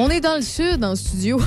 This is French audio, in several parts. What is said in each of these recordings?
On est dans le sud, en studio.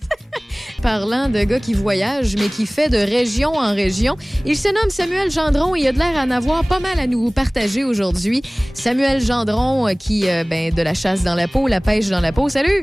Parlant de gars qui voyagent, mais qui fait de région en région. Il se nomme Samuel Gendron et il a de l'air à en avoir pas mal à nous partager aujourd'hui. Samuel Gendron, euh, qui, euh, ben, de la chasse dans la peau, la pêche dans la peau. Salut!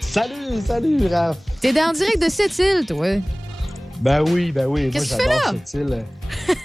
Salut, salut, Raph! T'es en direct de cette île, toi? Ben oui, ben oui. Qu'est-ce que tu fais cette île.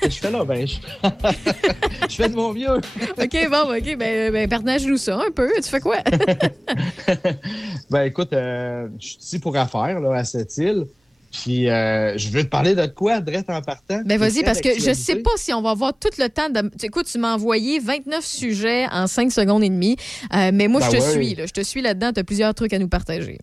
Je fais là? Ben, je... je fais de mon mieux. OK, bon, OK, ben, ben partage-nous ça un peu. Tu fais quoi? ben écoute, euh, je suis ici pour affaire là, à cette île. Puis euh, je veux te parler de quoi, Drette, en partant? Ben vas-y, parce que je sais pas si on va avoir tout le temps de. Écoute, tu m'as envoyé 29 sujets en 5 secondes et demie. Euh, mais moi, Ben je te ouais. suis. Là. Je te suis là-dedans. Tu as plusieurs trucs à nous partager.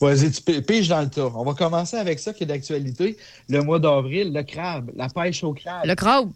Vas-y, tu pi- piges dans le tas. On va commencer avec ça qui est d'actualité. Le mois d'avril, le crabe, la pêche au crabe. Le crabe.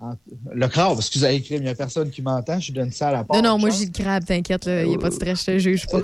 Le crabe, excusez, il n'y a personne qui m'entend, je donne ça à la part. Non, non, moi, je dis le crabe, t'inquiète. Il n'y a pas de stress, je te juge pas.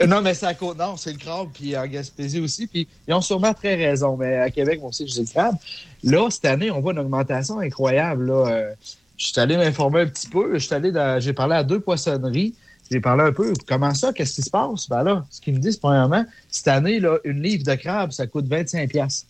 Euh, Non, mais c'est à côte nord, c'est le crabe, puis en Gaspésie aussi. Puis ils ont sûrement très raison. Mais à Québec, moi aussi, je dis le crabe. Là, cette année, on voit une augmentation incroyable. Là. Euh, je suis allé m'informer un petit peu. Je suis allé dans- J'ai parlé à deux poissonneries. J'ai parlé un peu. Comment ça? Qu'est-ce qui se passe? Ben là, ce qu'ils me disent, premièrement, cette année, là, une livre de crabe, ça coûte 25$. piastres.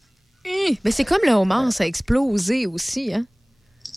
Hum, Mais c'est comme le homard, ça a explosé aussi. Hein?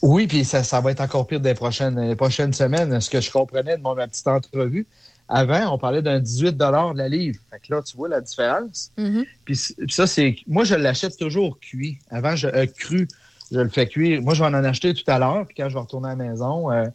Oui, puis ça, ça va être encore pire les prochaines, les prochaines semaines. Ce que je comprenais de mon, ma petite entrevue, avant, on parlait d'un 18 de la livre. Fait que là, tu vois la différence. Mhm. Puis ça, c'est. Moi, je l'achète toujours cuit. Avant, je, euh, cru, je le fais cuire. Moi, je vais en acheter tout à l'heure. Puis quand je vais retourner à la maison, euh,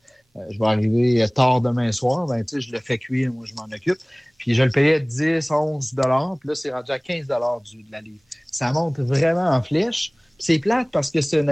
je vais arriver tard demain soir. Ben, je le fais cuire. Moi, je m'en occupe. Puis je le payais 10, 11 Puis là, c'est rendu à 15 du, de la livre. Ça monte vraiment en flèche. C'est plate parce que c'est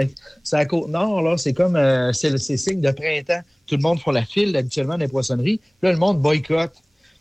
à Côte-Nord, là. C'est comme. euh, c'est signe de printemps. Tout le monde fait la file habituellement dans les poissonneries. Là, le monde boycotte.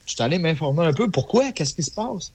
Je suis allé m'informer un peu. Pourquoi? Qu'est-ce qui se passe?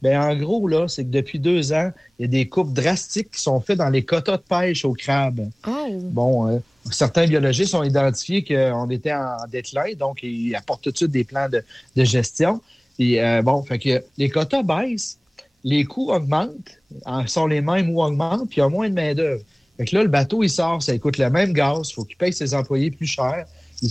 Ben, en gros, là, c'est que depuis deux ans, il y a des coupes drastiques qui sont faites dans les quotas de pêche au crabe. Oh. Bon, euh, certains biologistes ont identifié qu'on était en déclin, donc ils apportent tout de suite des plans de, gestion. Et euh, bon, fait que les quotas baissent, les coûts augmentent, en- sont les mêmes ou augmentent, puis il y a moins de main-d'œuvre. Fait que là, le bateau, il sort, ça coûte le même gaz, il faut qu'il paye ses employés plus cher, il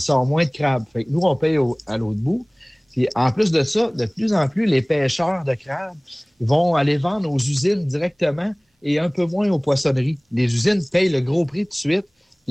sort moins de crabes. Fait que nous, on paye à l'autre bout. Puis en plus de ça, de plus en plus, les pêcheurs de crabes vont aller vendre aux usines directement et un peu moins aux poissonneries. Les usines payent le gros prix tout de suite,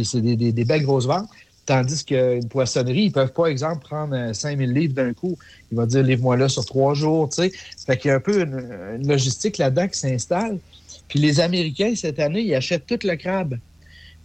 c'est des, des- des belles grosses ventes. Tandis qu'une poissonnerie, ils peuvent pas, exemple, prendre euh, 5000 livres d'un coup. Il va dire, livre-moi là sur trois jours, tu sais. Fait qu'il y a un peu une, une logistique là-dedans qui s'installe. Puis les Américains, cette année, ils achètent tout le crabe.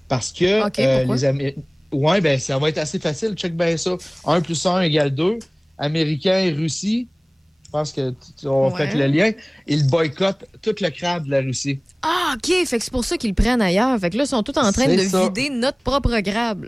Parce que OK, euh, les Américains... Oui, ben ça va être assez facile. Check bien ça. 1 plus 1 égale 2. Américains et Russie, pense que on Ouais. fait le lien. Ils boycottent tout le crabe de la Russie. Ah, OK. Fait que c'est pour ça qu'ils le prennent ailleurs. Fait que là, ils sont tous en train de ça. vider notre propre crabe.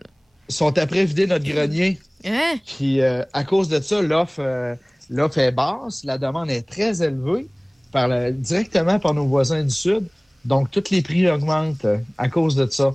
Ils sont après vider notre grenier. Hein? Puis euh, à cause de ça, l'offre euh, l'offre est basse, la demande est très élevée par le- directement par nos voisins du Sud. Donc, tous les prix augmentent euh, à cause de ça.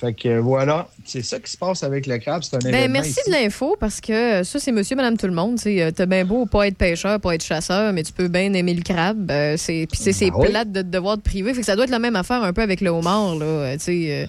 Fait que euh, voilà, c'est ça qui se passe avec le crabe. C'est un Ben, événement merci ici. de l'info parce que euh, ça, c'est monsieur, madame, tout le monde. Tu as bien beau pas être pêcheur, pas être chasseur, mais tu peux bien aimer le crabe. Euh, c'est, puis c'est, Ben oui. plate de te devoir te priver. Fait que ça doit être la même affaire un peu avec le homard. Là. Euh, euh,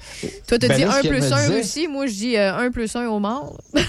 toi, tu Ben dis là, ce 1 qu'elle plus me 1 disait- Russie. Moi, je dis 1 plus 1 homard.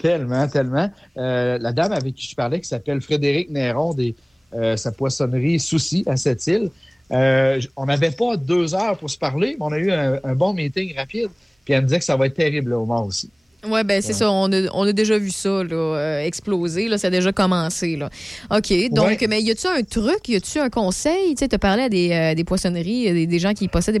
Tellement, tellement. Euh, la dame avec qui je parlais, qui s'appelle Frédéric Néron, des, euh, sa poissonnerie Souci à cette île, euh, on n'avait pas deux heures pour se parler, mais on a eu un, un bon meeting rapide. Puis elle me disait que ça va être terrible là, au Mans aussi. Oui, ben c'est Ouais. ça. On a, on a déjà vu ça là, euh, exploser. Là, ça a déjà commencé. Là. OK. Donc, Ouais. mais y a-tu un truc, y a-tu un conseil? Tu sais, as parlé à des, euh, des poissonneries, des, des gens qui possèdent des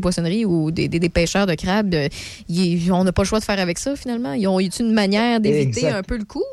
poissonneries ou des, pêcheurs de crabes. y- on n'a pas le choix de faire avec ça, finalement? Ont y a-tu une manière d'éviter un peu le coup?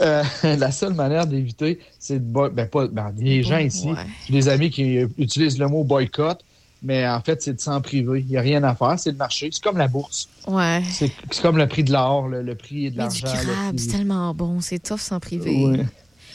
Euh, la seule manière d'éviter, c'est de boy- ben, pas ben, les gens ici, Ouais. j'ai des amis qui utilisent le mot boycott, mais en fait, c'est de s'en priver. Il n'y a rien à faire, c'est le marché. C'est comme la bourse. Ouais. C'est comme le prix de l'or, le, le prix de l'argent. prix- c'est tellement bon. C'est tough sans priver. Ouais.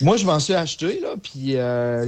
Moi, je m'en suis acheté, là, puis euh,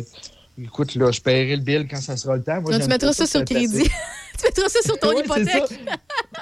écoute, là, je paierai le bill quand ça sera le temps. Moi, Non, tu mettras ça sur crédit. tu mettras ça sur ton hypothèque.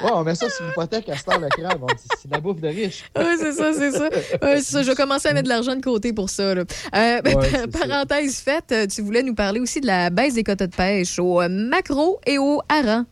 Ouais, on met ça sur l'hypothèque à temps, le crabe. C'est de la bouffe de riche. Oui, c'est ça, c'est ça. Ouais, c'est ça. Je vais commencer à mettre de l'argent de côté pour ça. là. Euh, Ouais, ça. parenthèse faite, euh, tu voulais nous parler aussi de la baisse des quotas de pêche au euh, macro et au hareng.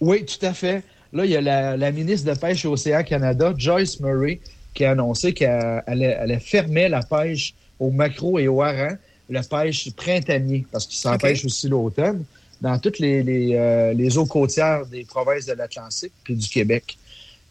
Oui, tout à fait. Là, il y a la, la ministre de Pêche Océan Canada, Joyce Murray, qui a annoncé qu'elle allait, fermer la pêche au macro et au hareng, la pêche printanier, parce qu'il s'empêche aussi l'automne, dans toutes les, les, eaux côtières des provinces de l'Atlantique puis du Québec.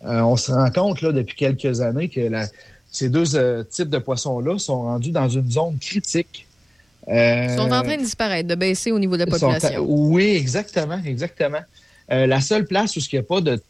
on se rend compte là, depuis quelques années que la, ces deux types de poissons-là sont rendus dans une zone critique ils sont en train de disparaître, de baisser au niveau de la population. oui, exactement, exactement. Euh, la seule place où il n'y a pas de,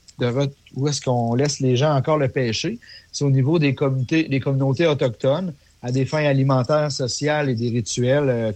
où est-ce qu'on laisse les gens encore le pêcher, c'est au niveau des communautés, des communautés autochtones à des fins alimentaires, sociales et des rituels euh,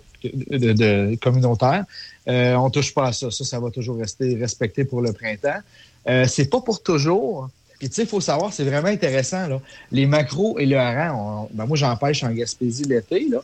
de, communautaires. Euh, on touche pas à ça. Ça, ça va toujours rester respecté pour le printemps. Euh, c'est pas pour toujours. Puis tu sais, il faut savoir, c'est vraiment intéressant. Là. Les macros et le hareng, ben, moi j'en pêche en Gaspésie l'été. Là.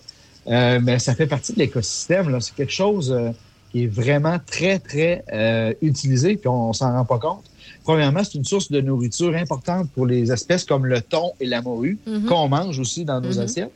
Euh, mais ça fait partie de l'écosystème. C'est quelque chose euh, qui est vraiment très, très euh, utilisé, puis on, s'en rend pas compte. Premièrement, c'est une source de nourriture importante pour les espèces comme le thon et la morue, mm-hmm. qu'on mange aussi dans nos mm-hmm. assiettes.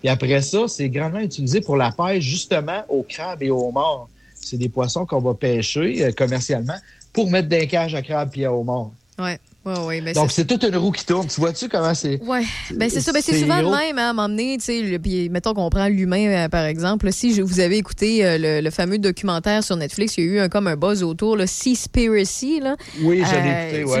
Puis après ça, c'est grandement utilisé pour la pêche, justement, aux crabes et aux morts. C'est des poissons qu'on va pêcher commercialement pour mettre des cages à crabes et à homards. Ouais. Ben Donc, c'est toute une roue qui tourne. Tu vois-tu comment c'est. Oui, ben c'est ça. Ben, c'est souvent le même hein, à m'emmener. Puis, mettons qu'on prend l'humain, euh, par exemple. Si je, vous avez écouté euh, le, fameux documentaire sur Netflix, il y a eu un, comme un buzz autour, le Seaspiracy. Là. Oui, je l'ai euh, écouté. Ouais. Tu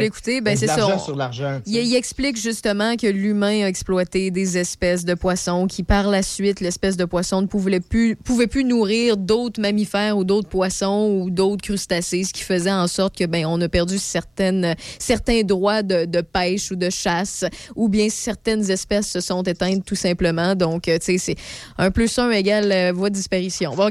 l'as écouté? Ben, c'est ça. sur l'argent. Il, explique justement que l'humain a exploité des espèces de poissons qui, par la suite, l'espèce de poisson ne pouvait plus, pouvait plus nourrir d'autres mammifères ou d'autres poissons ou d'autres crustacés, ce qui faisait en sorte que ben on a perdu certaines, certains droits de, pêche ou de chasse, ou bien certaines espèces se sont éteintes tout simplement. Donc, euh, tu sais, c'est un plus un égale euh, voie de disparition. Bon,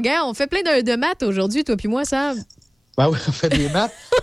gars, on fait plein de, maths aujourd'hui, toi puis moi, ça. Ben oui, on fait des maths.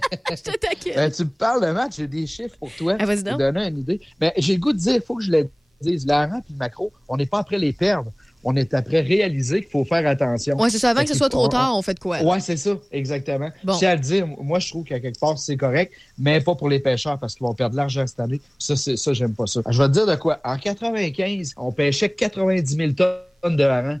je te ben, tu me parles de maths, j'ai des chiffres pour toi. Ah, vas-y donc. donner une idée. Ben, j'ai le goût de dire, il faut que je le dise. L'argent et le macro, on n'est pas après les perdre on est après réaliser qu'il faut faire attention. Oui, c'est ça. Avant que ce soit trop tard, on fait quoi? Oui, c'est ça, exactement. Bon. À le dire, moi, je trouve qu'à quelque part, c'est correct, mais pas pour les pêcheurs parce qu'ils vont perdre de l'argent cette année. Ça, c'est ça, j'aime pas ça. Je vais te dire de quoi. En 95, on pêchait 90 000 tonnes de harengs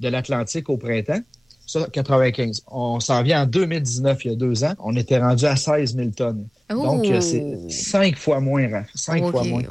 de l'Atlantique au printemps. Ça, 95. On s'en vient en 2019, il y a deux ans. On était rendu à 16 000 tonnes. Donc, c'est cinq fois moins, Cinq fois moins.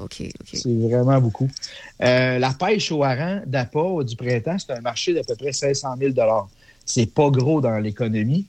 C'est vraiment beaucoup. Euh, la pêche au hareng d'appât du printemps, c'est un marché d'à peu près 500 000 C'est pas gros dans l'économie.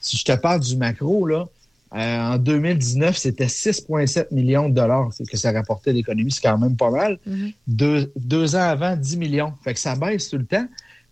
Si je te parle du macro, là, euh, en 2019, c'était 6,7 millions de dollars que ça rapportait l'économie. C'est quand même pas mal. Mm-hmm. deux, deux, ans avant, 10 millions. Fait que ça baisse tout le temps.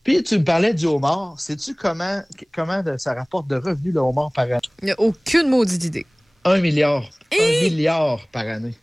Puis tu me parlais du homard. Sais-tu comment, comment ça rapporte de revenus le homard par an? Il n'y a aucune maudite idée. Un milliard. Un milliard par année.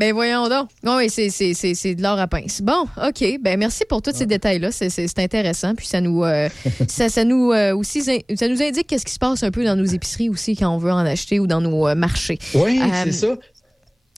Ben voyons donc. oui, c'est, de l'or à pince. Bon, OK. Ben merci pour tous ces détails-là. C'est, intéressant. Puis ça nous, euh, ça, nous euh, aussi, ça nous indique qu'est-ce qui se passe un peu dans nos épiceries aussi quand on veut en acheter ou dans nos euh, marchés. Oui, c'est ça.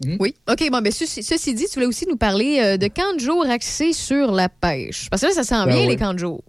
Hmm? Oui. OK, bon, ben, ceci, dit, tu voulais aussi nous parler de camps de jour axés sur la pêche. Parce que là, ça sent ben bien, les camps de jour.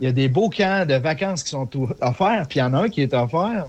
Il y a des beaux camps de vacances qui sont offerts, puis il y en a un qui est offert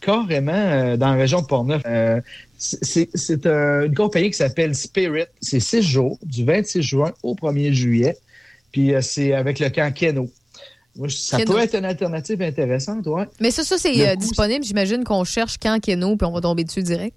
carrément euh, dans la région de Portneuf. Euh, c'est une compagnie qui s'appelle Spirit. C'est six jours, du 26 juin au 1er juillet. Puis euh, c'est avec le camp Keno. Ça peut être une alternative intéressante, ouais. Mais ça, ça c'est disponible. J'imagine qu'on cherche camp Keno, puis on va tomber dessus direct.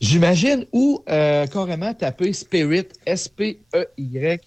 J'imagine ou carrément taper Spirit, S-P-E-Y-R-I-T.com.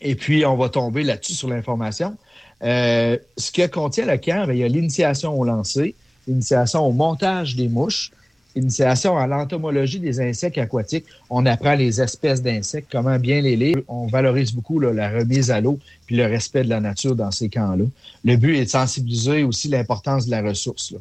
Et puis, on va tomber là-dessus sur l'information. Euh, ce que contient le camp, ben, il y a l'initiation au lancer, l'initiation au montage des mouches, l'initiation à l'entomologie des insectes aquatiques. On apprend les espèces d'insectes, comment bien les lire. On valorise beaucoup la remise à l'eau puis le respect de la nature dans ces camps-là. Le but est de sensibiliser aussi l'importance de la ressource.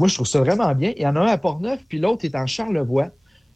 Moi, je trouve ça vraiment bien. Il y en a un à Port-Neuf, puis l'autre est en Charlevoix.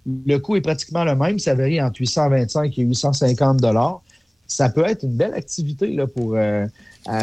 Le coût est pratiquement le même. Ça varie entre 825 et 850 dollars. Ça peut être une belle activité là, pour euh,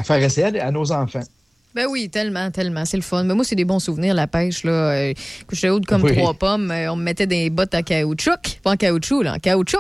faire essayer à nos enfants. Ben oui, tellement, tellement. C'est le fun. Mais moi, c'est des bons souvenirs, la pêche. Là. Euh, j'étais haute comme trois pommes. Euh, on me mettait des bottes à caoutchouc. Pas en caoutchouc, là, en caoutchouc.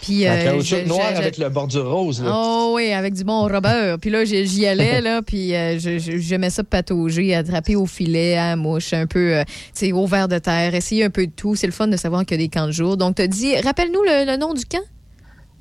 Puis, euh, caoutchouc noir avec le bordure rose. Là. Oh oui, avec du bon rubber. puis là, j'y allais, là, puis j'aimais ça patauger, attraper au filet, à la mouche, un peu, tu sais, au verre de terre, essayer un peu de tout. C'est le fun de savoir qu'il y a des camps de jour. Donc, tu dit, rappelle-nous le, nom du camp?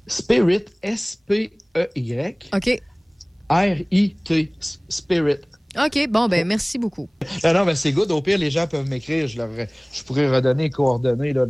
Spirit, S-P-E-Y. OK. R-I-T, Spirit. OK, bon, ben merci beaucoup. Non, non, mais c'est good. Au pire, les gens peuvent m'écrire. Je, leur, je pourrais redonner les coordonnées là,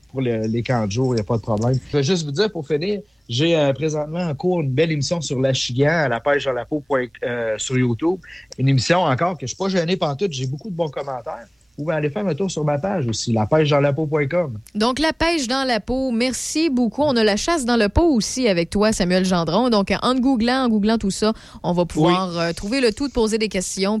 pour le- les camps de jour, il n'y a pas de problème. Je vais juste vous dire, pour finir, j'ai euh, présentement en cours une belle émission sur l'achigan à la pêche dans la peau euh, sur YouTube. Une émission encore que je ne suis pas gêné pantoute. J'ai beaucoup de bons commentaires. Vous pouvez aller faire un tour sur ma page aussi, la pêche dans la peau.com. Donc, la pêche dans la peau, merci beaucoup. On a la chasse dans le pot aussi avec toi, Samuel Gendron. Donc, en googlant, en googlant tout ça, on va pouvoir euh, trouver le tout de poser des questions.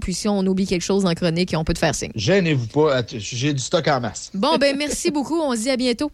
Puis, si on oublie quelque chose en chronique, on peut te faire signe. Gênez-vous pas, j'ai du stock en masse. Bon, ben merci beaucoup. On se dit à bientôt.